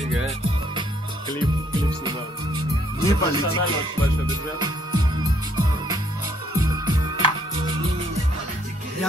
Фига. Клип, клип снимают. Не политики. Профессионально очень большой бюджет.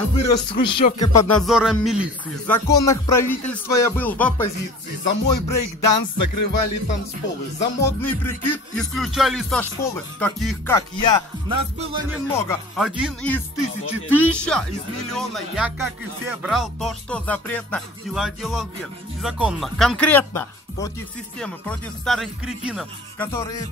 Вырос в хрущевке под надзором милиции. В законах правительства я был в оппозиции. За мой брейк-данс закрывали танцполы. За модный прикид исключали со школы. Таких, как я, нас было немного. Один из тысячи, тысяча из миллиона. Я, как и все, брал то, что запретно. Дела делал вверх. Законно, конкретно. Против системы, против старых кретинов, которые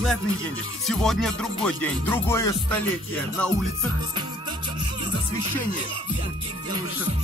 Ладный день. Сегодня другой день, другое столетие. На улицах освещение.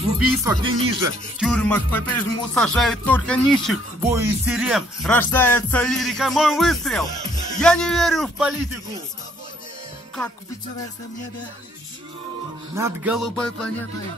Убийство где ниже. В тюрьмах по-прежнему сажают только нищих. Бой и сирен. Рождается лирика. Мой выстрел. Я не верю в политику. Как в пятирайском небе. Над голубой планетой.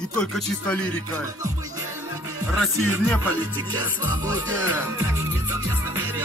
И только чисто лирика. Россия вне политики.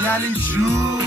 Я лечу.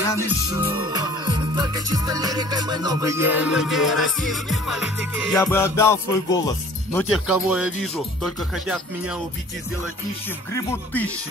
Я лечу. Только чисто лирикой мы новые люди Расизм и политики. Я бы отдал свой голос, но тех, кого я вижу, только хотят меня убить и сделать нищим, гребут тысячи,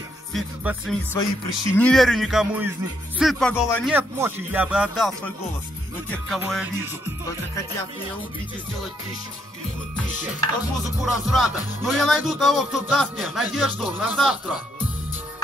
подстрелить свои прыщи, не верю никому из них, сыт по горло, нет мочи, я бы отдал свой голос, но тех, кого я вижу, только хотят меня убить и сделать нищим, под музыку разврата, но я найду того, кто даст мне надежду на завтра,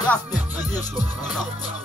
даст мне надежду на завтра,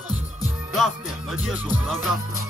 даст мне надежду на завтра.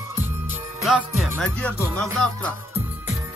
Даст мне надежду на завтра.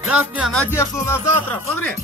Даст мне надежду на завтра. Смотри.